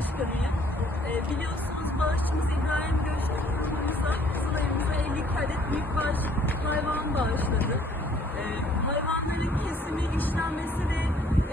Başkanıyım. Ee, biliyorsunuz bağışçımız İbrahim Göçkün kurumumuza, Kızılay'ımıza 52 adet büyükbaş hayvan bağışladı. Ee, hayvanların kesimi, işlenmesi ve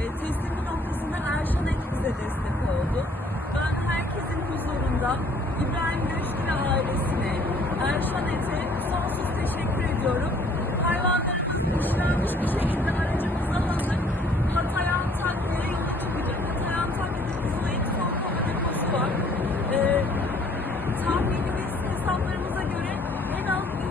e, teslimi noktasında Erşan bize destek oldu. Ben herkesin huzurunda İbrahim Göçkün ailesine,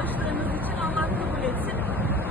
bağışlarınız için. Allah kabul etsin.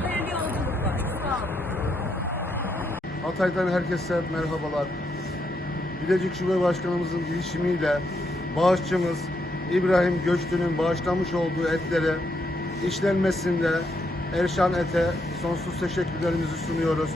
Hayırlı yolculuklar. Sağ olun. Hatay'dan herkese merhabalar. Bilecik Şube Başkanımızın girişimiyle bağışçımız İbrahim Göçtü'nün bağışlamış olduğu etlere işlenmesinde Erşan Et'e sonsuz teşekkürlerimizi sunuyoruz.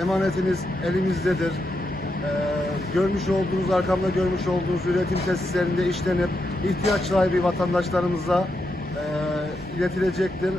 Emanetiniz elimizdedir. Ee, görmüş olduğunuz, arkamda görmüş olduğunuz üretim tesislerinde işlenip ihtiyaç sahibi vatandaşlarımıza e, iletilecektir.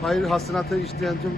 Hayır hasenatı isteyen tüm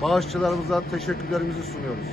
bağışçılarımıza teşekkürlerimizi sunuyoruz.